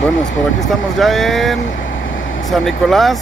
Bueno, pues por aquí estamos ya en San Nicolás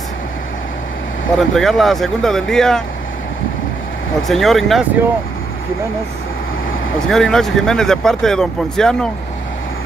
para entregar la segunda del día al señor Ignacio Jiménez, al señor Ignacio Jiménez de parte de Don Ponciano.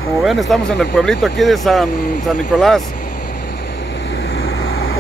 Como ven, estamos en el pueblito aquí de San, San Nicolás.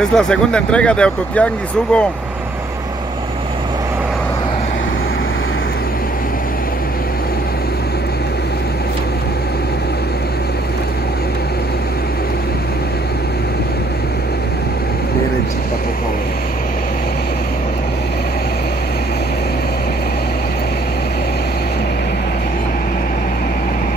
Es la segunda entrega de Autotianguis Hugo.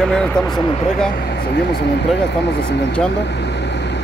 Estamos en entrega, seguimos en entrega, estamos desenganchando,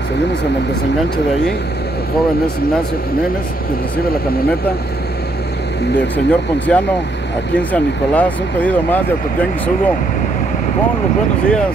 seguimos en el desenganche de allí. El joven es Ignacio Jiménez, quien recibe la camioneta del señor Ponciano aquí en San Nicolás. Un pedido más de Autotianguis Hugo. Buenos días.